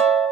you